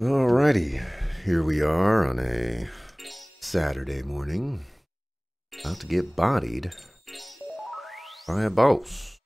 Alrighty, here we are on a Saturday morning, about to get bodied by a boss.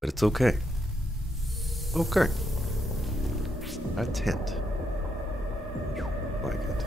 But it's okay. Okay. A tent. Like it.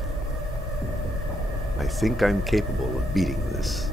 I think I'm capable of beating this.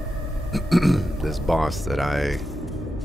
this boss that I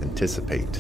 anticipate.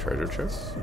Treasure chest.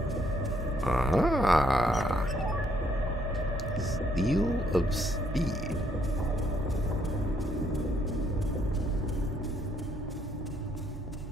Ah. Seal of Speed.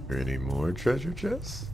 Any more treasure chests?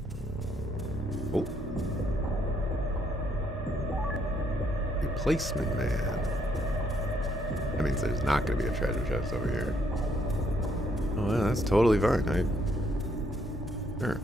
Oh. Replacement man. That means there's not going to be a treasure chest over here. Oh, yeah, that's totally fine. I. Sure.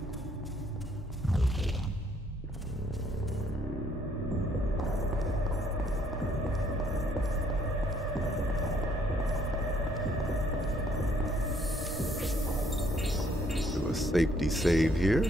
Safety save here.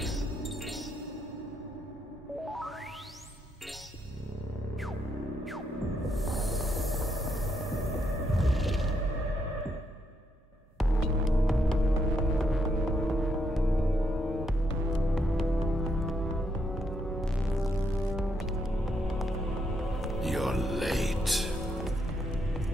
You're late.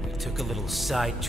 We took a little side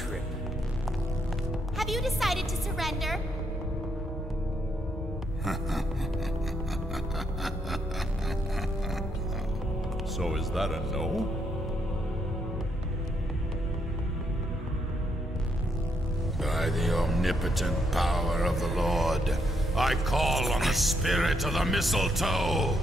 omnipotent power of the Lord, I call on the spirit of the mistletoe.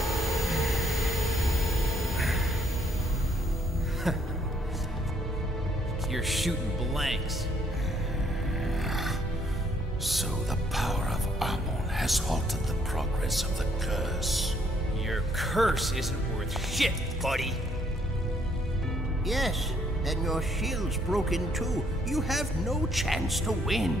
Chance to win.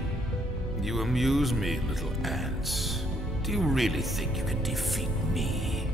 You amuse me, little ants. Do you really think you can defeat me?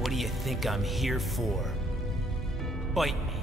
What do you think I'm here for? Bite me.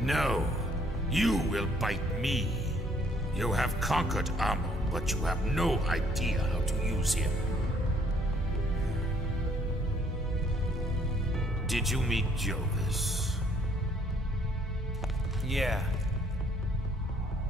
No, you will bite me. You have conquered Amon, but you have no idea how to use him. Did you meet Jovis? Yeah.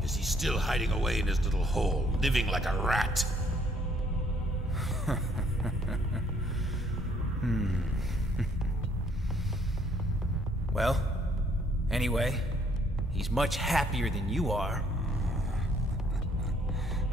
Is he still hiding away in his little hole, living like a rat? hmm. Well, anyway, he's much happier than you are.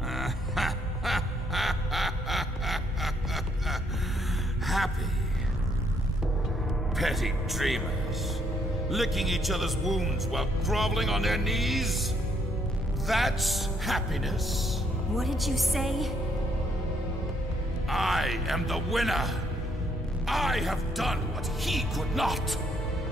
Happy. Petty dreamers. Licking each other's wounds while groveling on their knees? That's happiness. What did you say? I am the winner. I have done what he could not.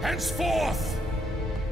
Henceforth,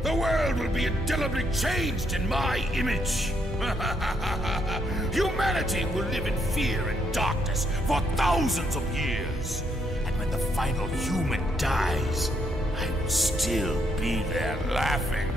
the world will be indelibly changed in my image. Humanity will live in fear and darkness for thousands of years. And when the final human dies, I will still be there laughing.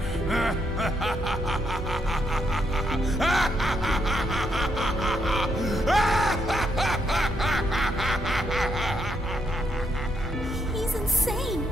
He's insane.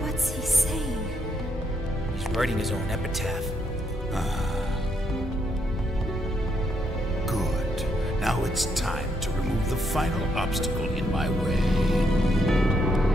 What's he saying? He's writing his own epitaph. Ah. Good. Now it's time to remove the final obstacle in my way.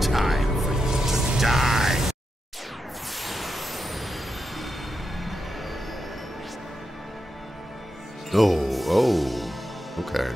Time for you to die. Oh, oh, okay.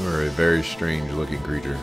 You are a very strange looking creature.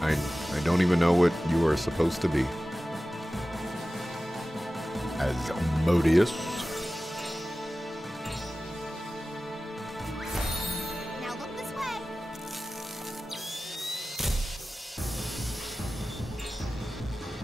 I I don't even know what you are supposed to be. As Modius.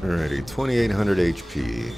Alrighty, 2800 HP.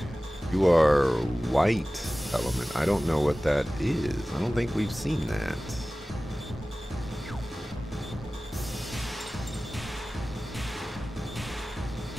You are white element. I don't know what that is. I don't think we've seen that.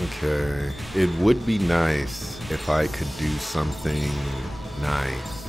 Okay. It would be nice if I could do something nice.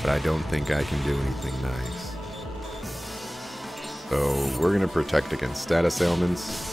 But I don't think I can do anything nice. So we're going to protect against status ailments.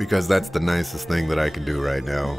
Because that's the nicest thing that I can do right now.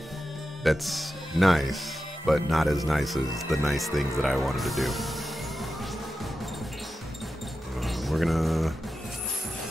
That's nice, but not as nice as the nice things that I wanted to do. Uh, we're gonna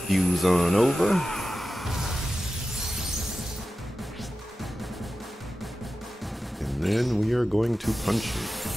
fuse on over. And then we are going to punch him.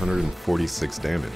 146 damage.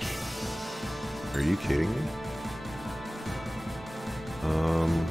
Are you kidding me? Um,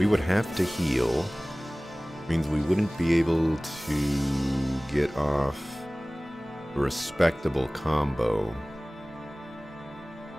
we would have to heal. Means we wouldn't be able to get off a respectable combo.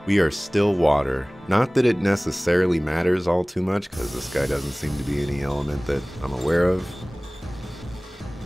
We are still water. Not that it necessarily matters all too much, because this guy doesn't seem to be any element that I'm aware of.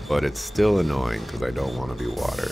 But it's still annoying, because I don't want to be water.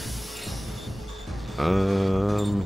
Um...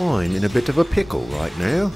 I'm in a bit of a pickle right now.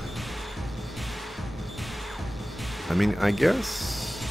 I mean, I guess...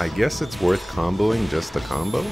I guess it's worth comboing just the combo?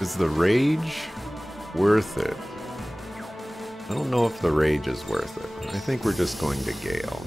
Is the rage worth it? I don't know if the rage is worth it. I think we're just going to Gale.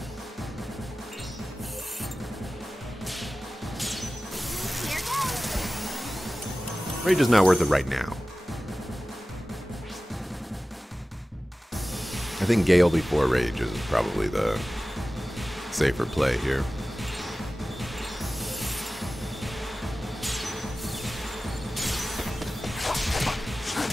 Rage is not worth it right now. I think Gale before Rage is probably the safer play here.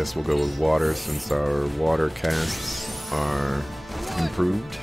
Guess we'll go with water since our water casts are improved.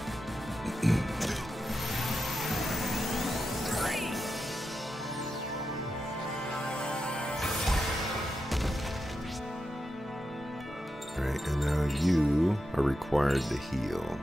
Alright, and now you are required to heal.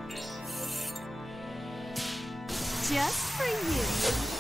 Just for you.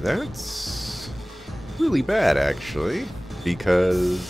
That's really bad actually, because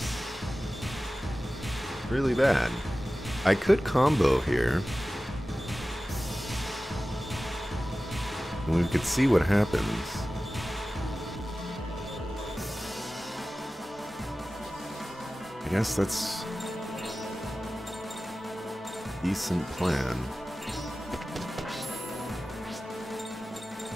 really bad. I could combo here. We could see what happens. I guess that's decent plan.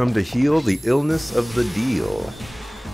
Come to heal the illness of the deal.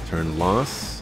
Turn loss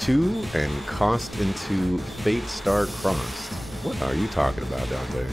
to and cost into Fate Star Crossed. What are you talking about, Dante?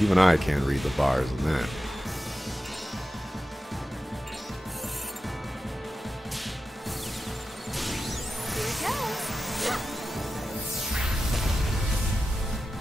Even I can't read the bars in that.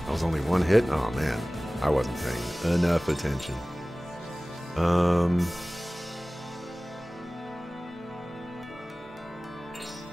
That was only one hit? Oh man, I wasn't paying enough attention. Um,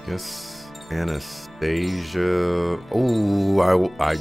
guess Anastasia. Oh, I, I.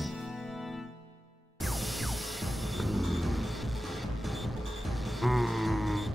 Mm.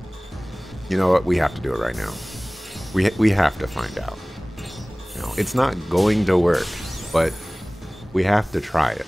You know what? We have to do it right now. We we have to find out. You know, it's not going to work, but we have to try it.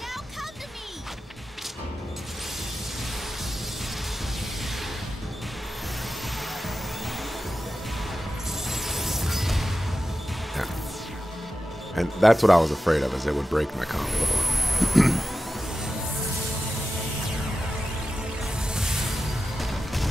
That's what I was afraid of, is it would break my combo.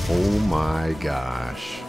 oh my gosh.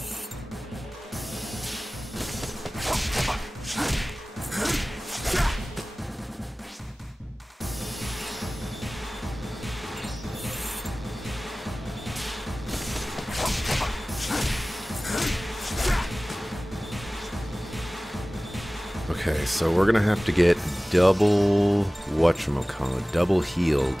So we're gonna have to get double whatchamacallit, double healed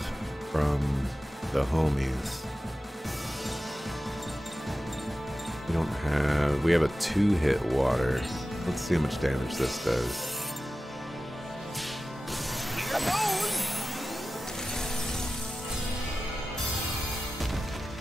from the homies. We don't have we have a two hit water. Let's see how much damage this does.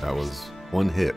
That was one hit.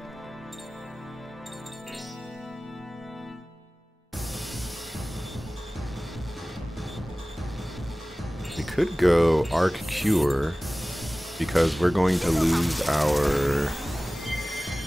Could go Arc Cure because we're going to lose our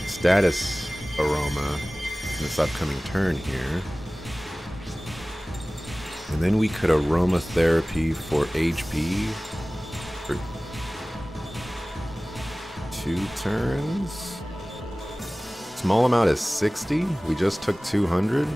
status aroma in this upcoming turn here. And then we could aromatherapy for HP for two turns. Small amount is 60. We just took 200.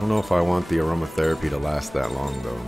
I don't know if I want the aromatherapy to last that long, though.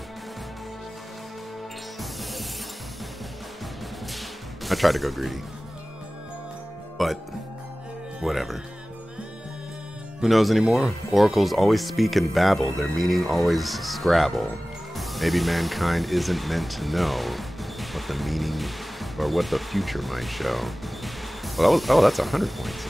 I tried to go greedy. But, whatever. Who knows anymore? Oracles always speak and babble, their meaning always scrabble. Maybe mankind isn't meant to know what the meaning or what the future might show. Well, that was, oh, that's 100 points.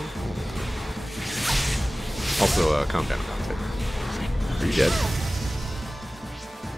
Also, uh, calm down, Dante.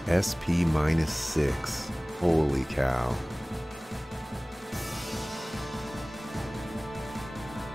SP minus six. Holy cow.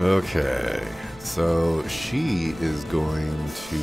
Okay, so she is going to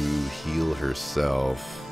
heal herself.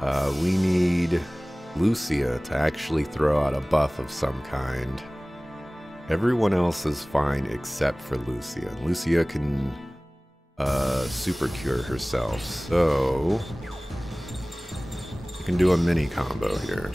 Uh, we need Lucia to actually throw out a buff of some kind. Everyone else is fine except for Lucia. Lucia can uh, super cure herself. So you can do a mini combo here.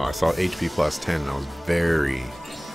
Oh, I saw HP plus 10 and I was very,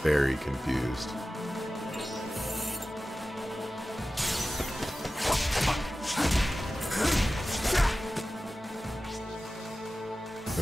very confused.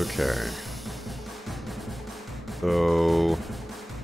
Okay. So,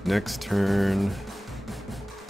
next turn,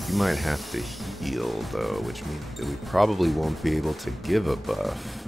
you might have to heal, though, which means that we probably won't be able to give a buff.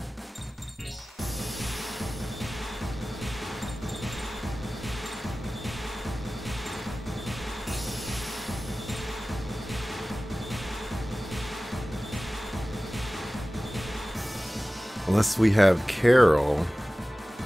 Unless we have Carol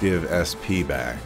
give SP back.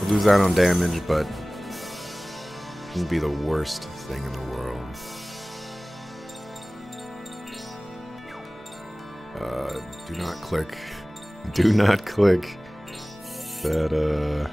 We'll lose out on damage, but it wouldn't be the worst thing in the world. Uh, do not click. Do not click that, uh,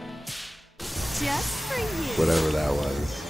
Just for you. whatever that was.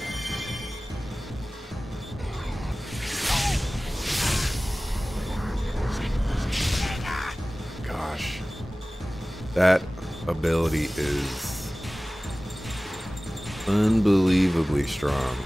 That ability is unbelievably strong.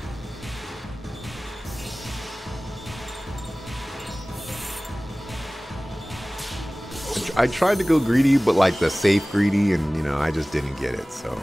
I tried to go greedy, but like the safe greedy, and you know, I just didn't get it, so.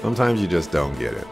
Sometimes you just don't get it.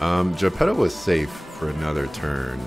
Um, Geppetto was safe for another turn.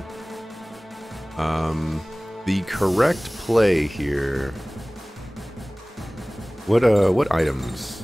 Um, the correct play here. What uh, what items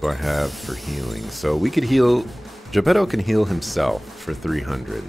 do I have for healing? So we could heal. Geppetto can heal himself for 300.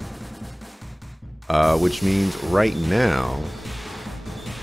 Uh, which means right now...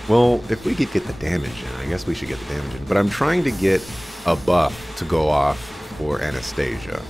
Well, if we could get the damage in, I guess we should get the damage in. But I'm trying to get a buff to go off for Anastasia.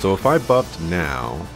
So if I buffed now...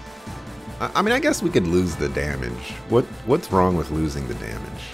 I, I mean, I guess we could lose the damage. What What's wrong with losing the damage?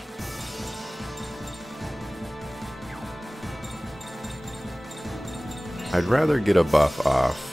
I'd rather get a buff off.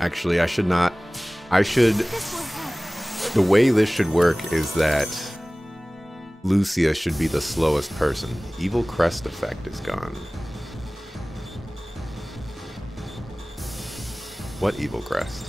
Actually, I should not. I should... The way this should work is that Lucia should be the slowest person. Evil Crest effect is gone. What Evil Crest?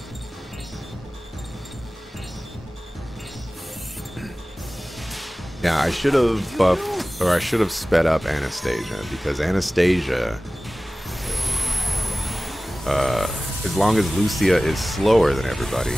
Yeah, I should have buffed, or I should have sped up Anastasia, because Anastasia, uh, as long as Lucia is slower than everybody,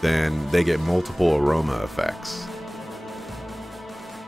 then they get multiple aroma effects.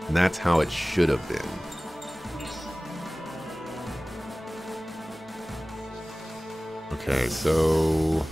And that's how it should have been. Okay, so...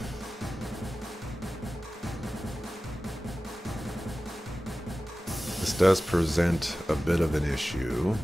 does present a bit of an issue.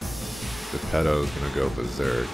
The Geppetto's gonna go berserk.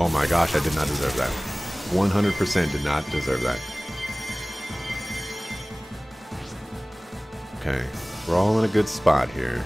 Oh my gosh, I did not deserve that. 100% did not deserve that. Okay, we're all in a good spot here.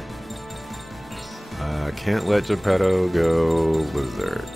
Uh, can't let Geppetto go berserk.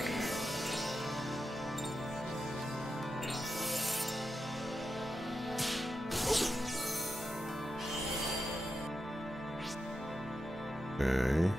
Okay.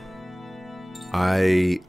I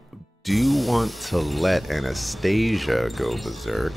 do want to let Anastasia go berserk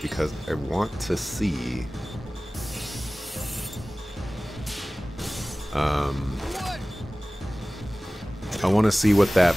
because I want to see um I want to see what that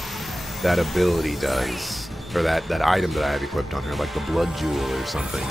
that ability does or that that item that I have equipped on her like the blood jewel or something.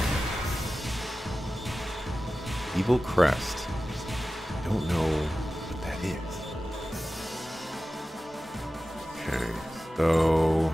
Evil crest. I don't know what that is. Okay so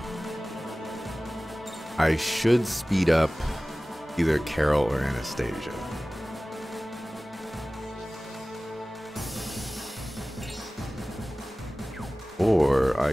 I should speed up either Carol or Anastasia.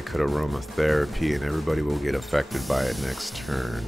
Could aromatherapy and everybody will get affected by it next turn.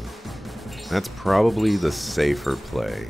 That's probably the safer play.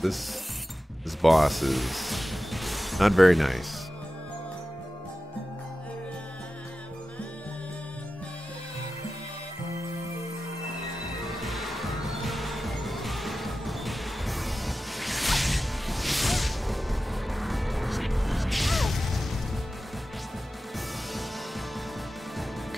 This this boss is not very nice.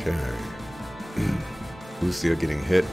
Okay. Lucia getting hit.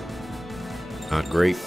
Not great.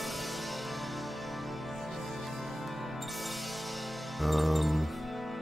Um,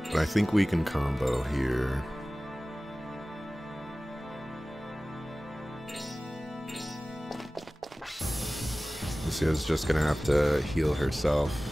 but I think we can combo here. Lucia's just gonna have to heal herself.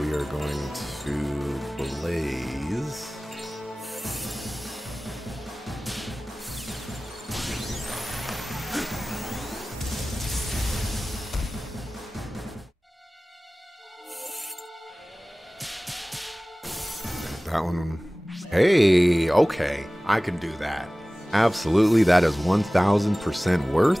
Hey, okay. I can do that. Absolutely. That is 1000% worth.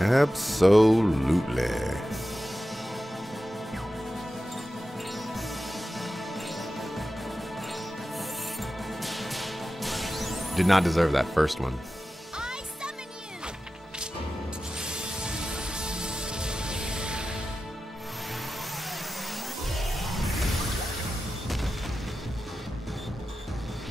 Absolutely. Did not deserve that first one.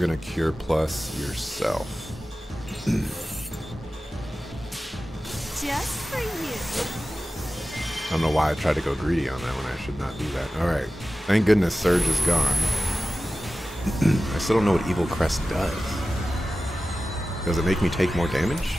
You're gonna cure plus yourself. Just for you. I don't know why I tried to go greedy on that one. I should not do that. Alright. Thank goodness Surge is gone. I still don't know what Evil Crest does. Does it make me take more damage?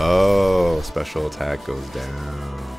Oh, special attack goes down.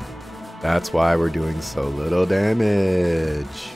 That's why we're doing so little damage.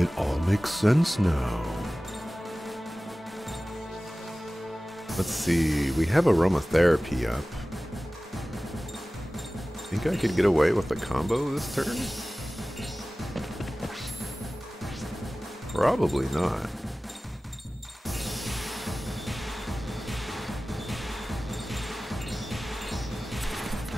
It all makes sense now. Let's see. We have aromatherapy up. Think I could get away with a combo this turn? Probably not.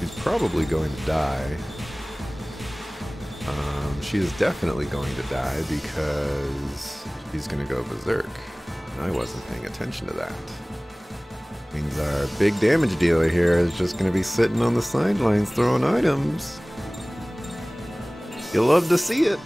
He's probably going to die. Um, she is definitely going to die because he's going to go berserk. And I wasn't paying attention to that. Means our big damage dealer here is just going to be sitting on the sidelines throwing items. You'll love to see it.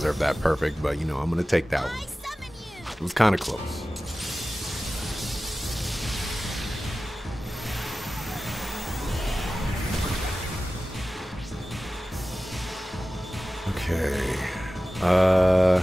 Deserve that perfect, but you know, I'm to take that one. It was kind of close. Okay. Uh.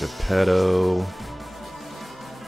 Geppetto.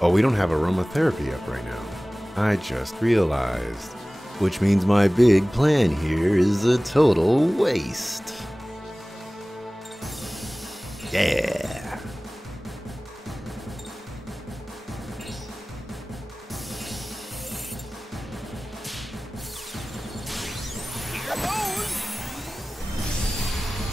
Oh, we don't have aromatherapy up right now. I just realized. Which means my big plan here is a total waste. Yeah.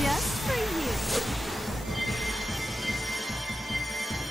You.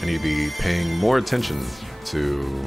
I need to be paying more attention to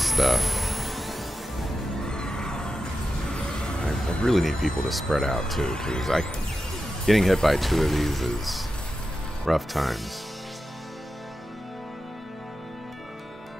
to stuff. I, I really need people to spread out too, because I getting hit by two of these is rough times.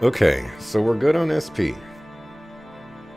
Okay, so we're good on SP.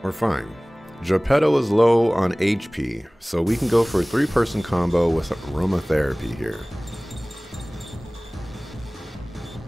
We're fine. Geppetto is low on HP, so we can go for a three-person combo with aromatherapy here.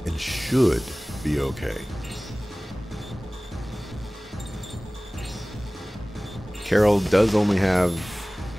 And should be okay. Carol does only have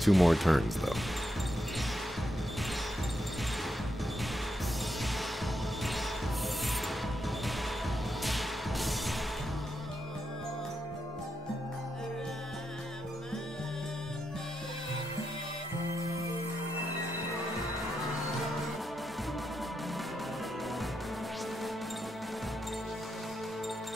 two more turns, though.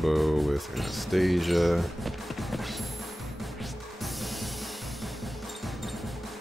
Combo with Anastasia.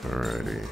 Alrighty.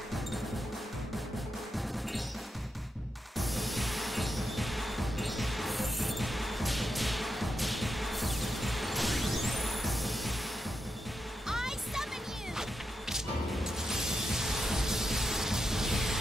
I summon you.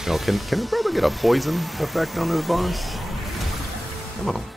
Oh, can can a brother get a poison effect on this boss? Come on.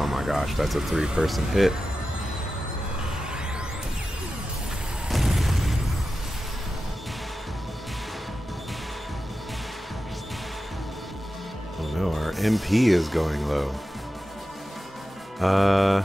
Oh my gosh, that's a three-person hit. Oh no, our MP is going low. Uh...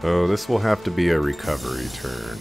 So this will have to be a recovery turn.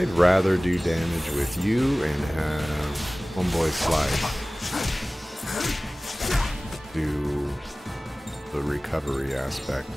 I'd rather do damage with you and have Homeboy Slide do the recovery aspect.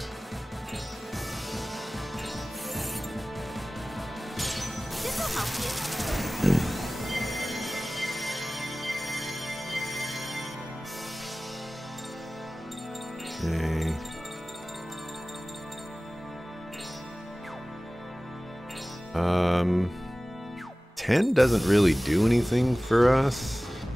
10 doesn't really do anything for us.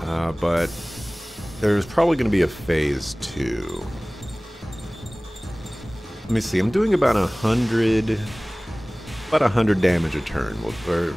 Uh, but there's probably going to be a phase two. Let me see. I'm doing about a hundred, about a hundred damage a turn. Or,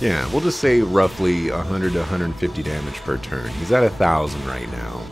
yeah, we'll just say roughly 100 to 150 damage per turn. He's at a thousand right now,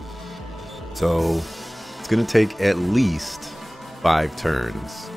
so it's going to take at least five turns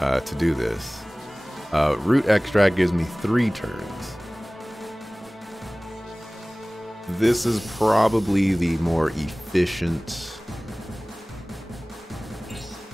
uh, to do this. Uh, root extract gives me three turns. This is probably the more efficient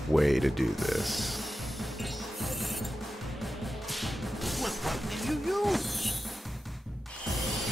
way to do this.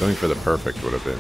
Going for the perfect would have been a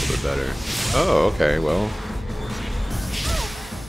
little bit better. Oh, okay, well.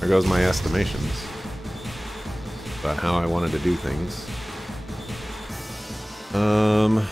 There goes my estimations about how I wanted to do things. Um.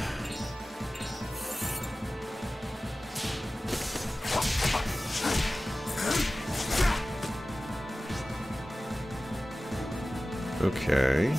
Okay.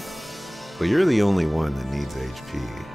Well, you're the only one that needs HP.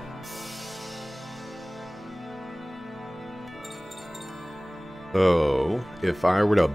So, if I were to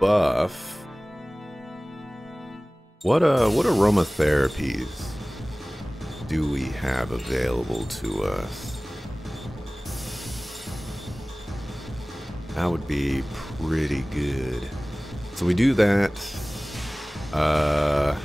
buff, what uh, what aromatherapies do we have available to us? That would be pretty good. So we do that. Uh,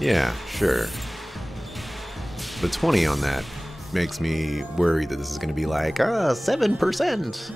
yeah, sure. The 20 on that makes me worry that this is going to be like, ah, 7%.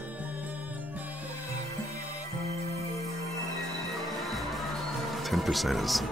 Ten percent is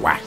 whack.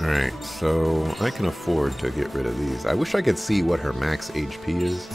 Alright, so I can afford to get rid of these. I wish I could see what her max HP is.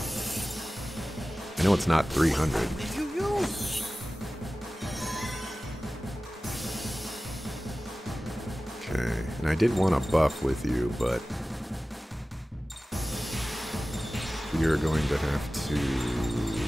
I know it's not 300. What did you use? Okay, and I did want to buff with you, but you're going to have to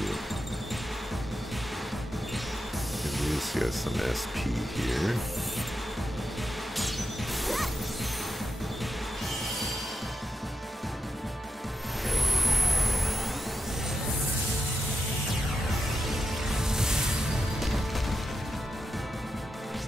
Lucia some SP here.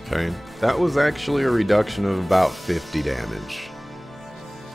Okay, that was actually a reduction of about 50 damage.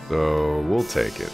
So we'll take it.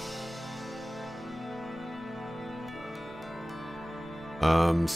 Um,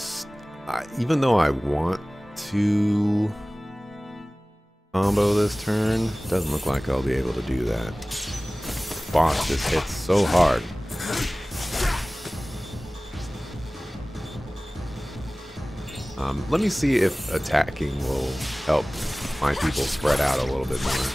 I, even though I want to combo this turn, doesn't look like I'll be able to do that. Boss just hits so hard. Um, let me see if attacking will help my people spread out a little bit more.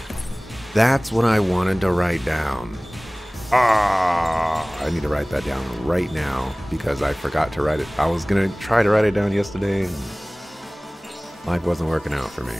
That's what I wanted to write down. Ah, I need to write that down right now because I forgot to write it. I was gonna try to write it down yesterday, life wasn't working out for me.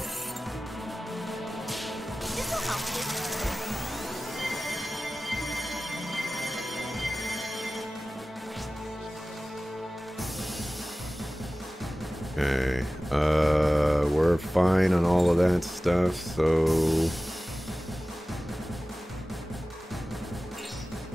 Okay, uh, we're fine on all of that stuff, so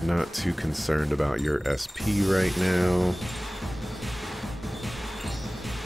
not too concerned about your SP right now.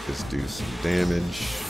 Just do some damage.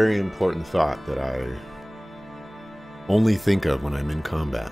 Very important thought that I only think of when I'm in combat.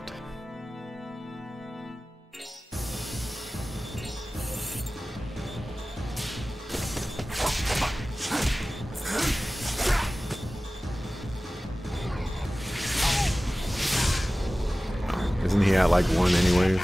Isn't he at like one anyways?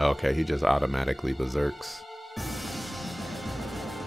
Okay, he just automatically berserks.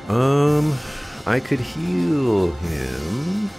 Um, I could heal him.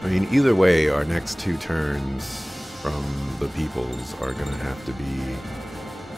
I mean, either way, our next two turns from the peoples are gonna have to be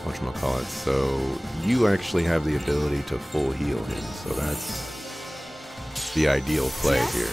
whatchamacallit. So you actually have the ability to full heal him, so that's the ideal play here.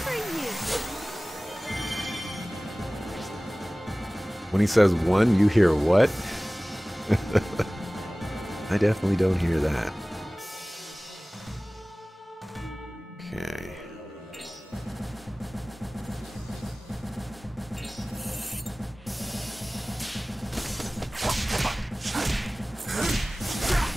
When he says one, you hear what? I definitely don't hear that.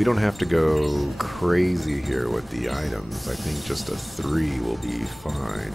We don't have to go crazy here with the items. I think just a three will be fine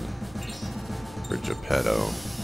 for Gepetto.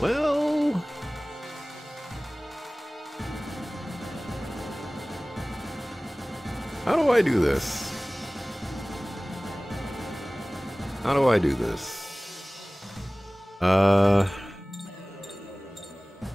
Well. How do I do this? How do I do this? Uh,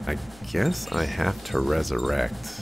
I guess I have to resurrect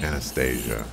Anastasia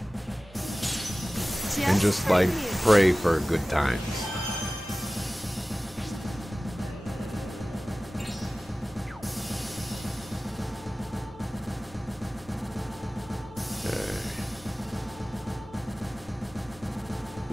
and just like pray for good times.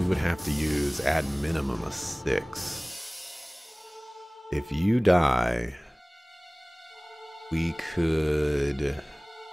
Would have to use at minimum a six. If you die, we could.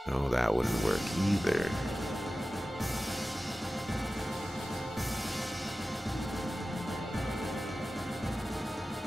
No, that wouldn't work either.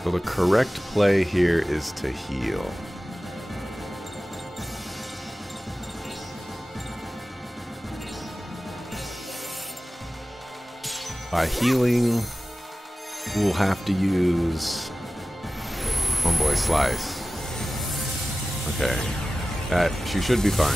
So the correct play here is to heal. By healing, we'll have to use Homeboy Slice. Okay. That, she should be fine.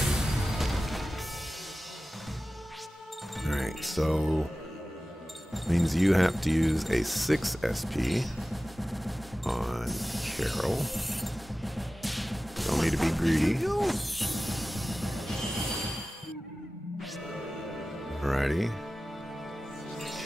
Alright, so means you have to use a 6 SP on Carol. Don't need to be greedy. Alrighty.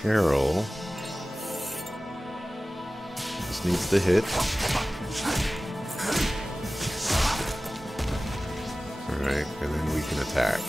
Carol just needs to hit. Alright, and then we can attack.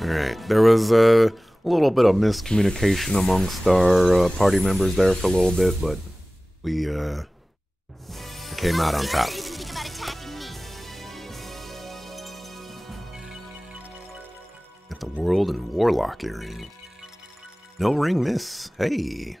Alright, there was a little bit of miscommunication amongst our uh, party members there for a little bit, but we uh, came out on top. World and Warlock earring. No ring miss. Hey.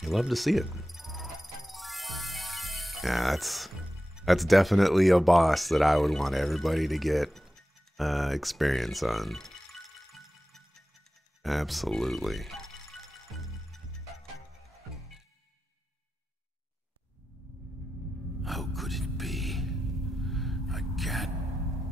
You love to see it. Yeah, that's that's definitely a boss that I would want everybody to get uh, experience on. Absolutely. How could it be? I can't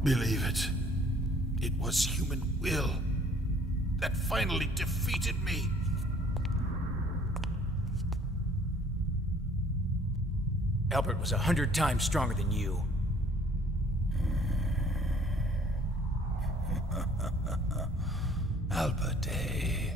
believe it. It was human will that finally defeated me. Albert was a hundred times stronger than you. Albert, eh?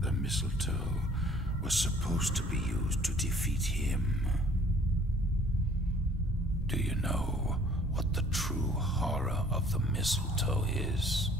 The mistletoe was supposed to be used to defeat him. Do you know what the true horror of the mistletoe is?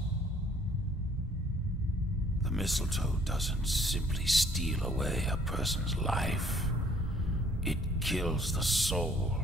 The mistletoe doesn't simply steal away a person's life. It kills the soul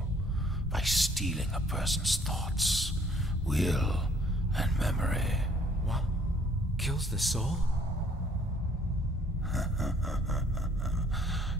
by stealing a person's thoughts, will, and memory. What? Kills the soul?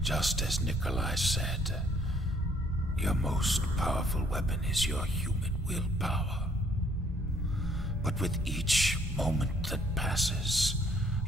Just as Nicolai said, your most powerful weapon is your human willpower. But with each moment that passes,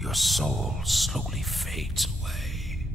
your soul slowly fades away.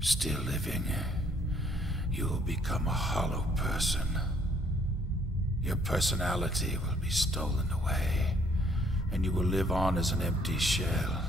Still living, you will become a hollow person. Your personality will be stolen away, and you will live on as an empty shell.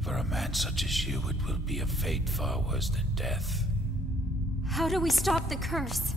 For a man such as you, it will be a fate far worse than death. How do we stop the curse?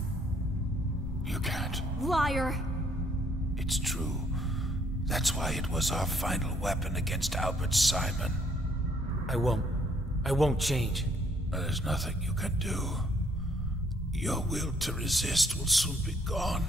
You can't. Liar! It's true. That's why it was our final weapon against Albert Simon. I won't. I won't change. There's nothing you can do. Your will to resist will soon be gone.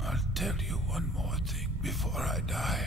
I'll tell you one more thing before I die.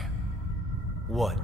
What?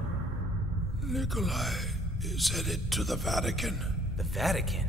Nicolai is headed to the Vatican The Vatican?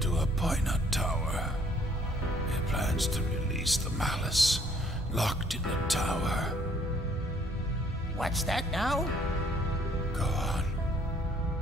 To a Pointer Tower. He plans to release the malice locked in the tower. What's that now? Go on.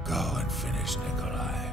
Go and finish Nicolai.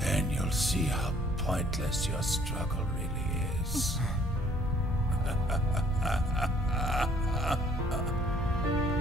Then you'll see how pointless your struggle really is.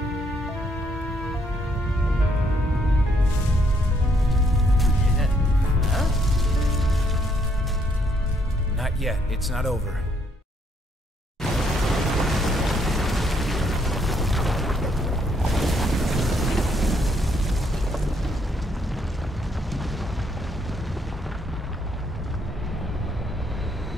yet. It's not over.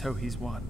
So he's won.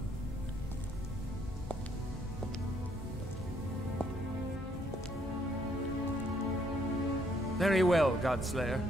Very well, Godslayer.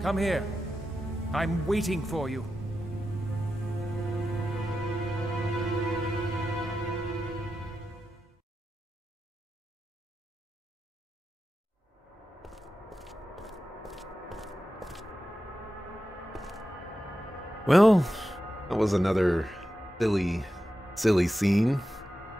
Come here. I'm waiting for you. Well, that was another silly, silly scene.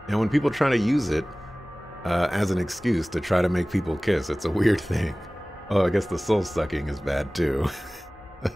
And when people try to use it uh, as an excuse to try to make people kiss, it's a weird thing. Oh, I guess the soul sucking is bad too.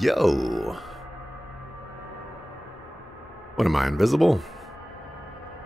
Yo. What am I, invisible?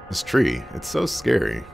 This tree, it's so scary.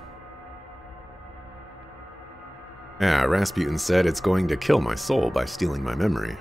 Yeah, Rasputin said it's going to kill my soul by stealing my memory.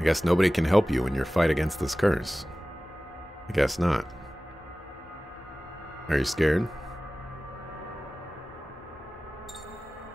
I guess nobody can help you in your fight against this curse. I guess not. Are you scared?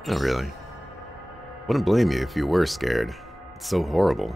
Not really. Wouldn't blame you if you were scared. It's so horrible.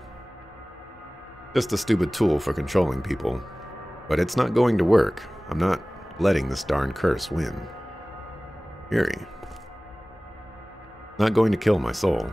Just a stupid tool for controlling people. But it's not going to work. I'm not letting this darn curse win. Yuri. Not going to kill my soul.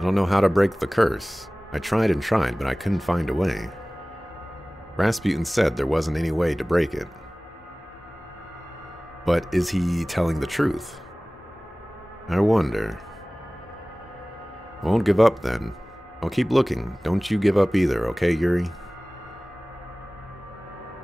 I don't know how to break the curse. I tried and tried, but I couldn't find a way. Rasputin said there wasn't any way to break it. But is he telling the truth? I wonder. I won't give up then. I'll keep looking. Don't you give up either, okay, Yuri?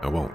I won't.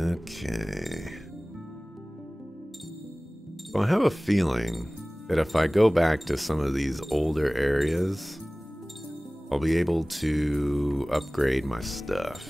Okay. Well, I have a feeling that if I go back to some of these older areas, I'll be able to upgrade my stuff.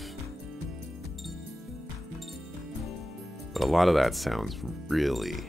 But a lot of that sounds really,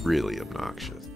really obnoxious.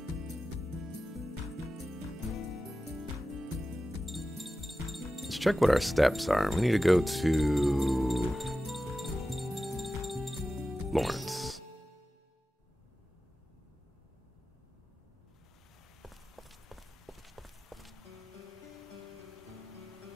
Let's check what our steps are. We need to go to Lawrence.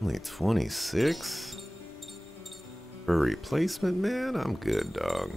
Only 26? For replacement, man? I'm good, dog.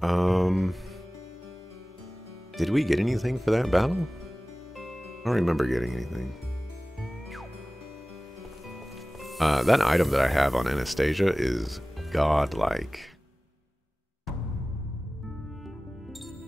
Um... Did we get anything for that battle? I don't remember getting anything. Uh, that item that I have on Anastasia is godlike.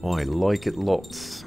Oh, I like it lots.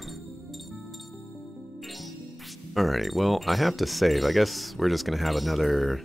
Alrighty, well, I have to save. I guess we're just going to have another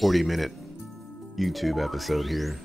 40 minute YouTube episode here.